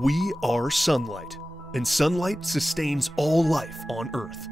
We are sunlight, and sunlight sustains all life on Earth.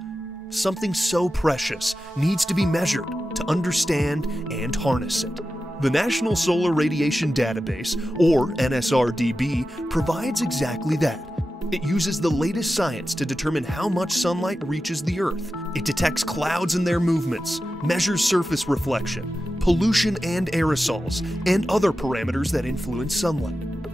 Something so precious needs to be measured to understand and harness it. The National Solar Radiation Database, or NSRDB, provides exactly that. It uses the latest science to determine how much sunlight reaches the Earth. It detects clouds and their movements, measures surface reflection, pollution and aerosols, and other parameters that influence sunlight.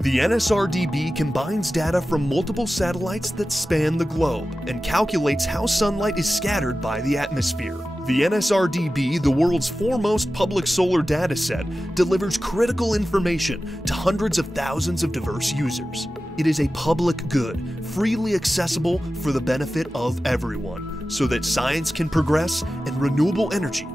The NSRDB combines data from multiple satellites that span the globe and calculates how sunlight is scattered by the atmosphere. The NSRDB, the world's foremost public solar dataset, delivers critical information to hundreds of thousands of diverse users. It is a public good, freely accessible for the benefit of everyone, so that science can progress and renewable energy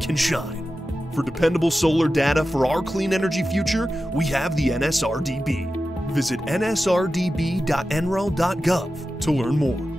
can shine. For dependable solar data for our clean energy future, we have the NSRDB. Visit nsrdb.nrel.gov to learn more.